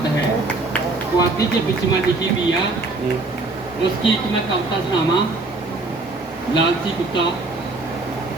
बात है पुआती के बीच में लिखी हुई है उसकी एक मैं कविता सुनावा लालची कुत्ता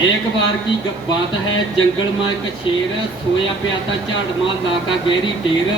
एक बार की ग- बात है जंगल में एक शेर सोया पिया था झाड़ मां लाका गहरी ढेर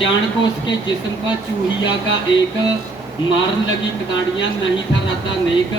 चाणक उसके जिस्म का चूहिया का एक मारन लगी कटाड़ियां नहीं था राता नेक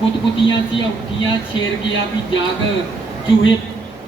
कुतकुतियां सी उठियां शेर गया भी जाग चूहे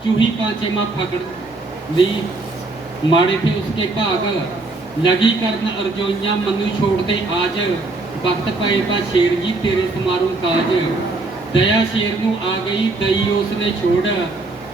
चूही पांचे मां पकड़ ली माड़े थे उसके भाग लगी करन अर्जोइयां मनु छोड़ दे आज वक्त पए पा शेर जी तेरे समारू काज दया शेर ਨੂੰ ਆ ਗਈ ਦਈ ਉਸਨੇ ਛੋੜ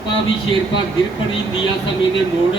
ਭਾਵੀ ਸ਼ੇਰ ਪਾ ਗਿਰ ਪੜੀ ਦਿਆ ਸਮੇਂ ਨੇ ਮੋੜ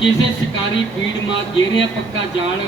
ਕਿਸੇ ਸ਼ਿਕਾਰੀ ਭੀੜ ਮਾ ਗੇਰਿਆ ਪੱਕਾ ਜਾਲ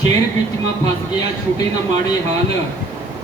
ਸ਼ੇਰ ਵਿੱਚ ਮਾ ਫਸ ਗਿਆ ਛੁਟੇ ਨਾ ਮਾੜੇ ਹਾਲ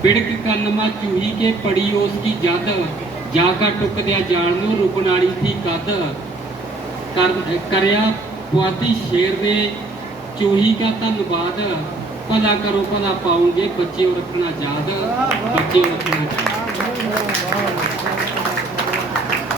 ਪਿੜਕ ਕੰਨ ਮਾ ਚੂਹੀ ਕੇ ਪੜੀ ਉਸ ਕੀ ਜਦ ਜਾ ਕਾ ਟੁੱਕ ਦਿਆ ਜਾਲ ਨੂੰ ਰੁਕਣ ਵਾਲੀ ਸੀ ਕਦ ਕਰ ਕਰਿਆ। ਪੁਆਤੀ ਸ਼ੇਰ ਨੇ ਚੂਹੀ ਦਾ ਧੰਨਵਾਦ। ਭਲਾ ਕਰੋ, ਭਲਾ ਪਾਉਂਗੇ ਬੱਚੇ ਉਹ ਰੱਖਣਾ ਯਾਦ। ਬੱਚੇ ਉਹ ਰੱਖਣਾ ਯਾਦ।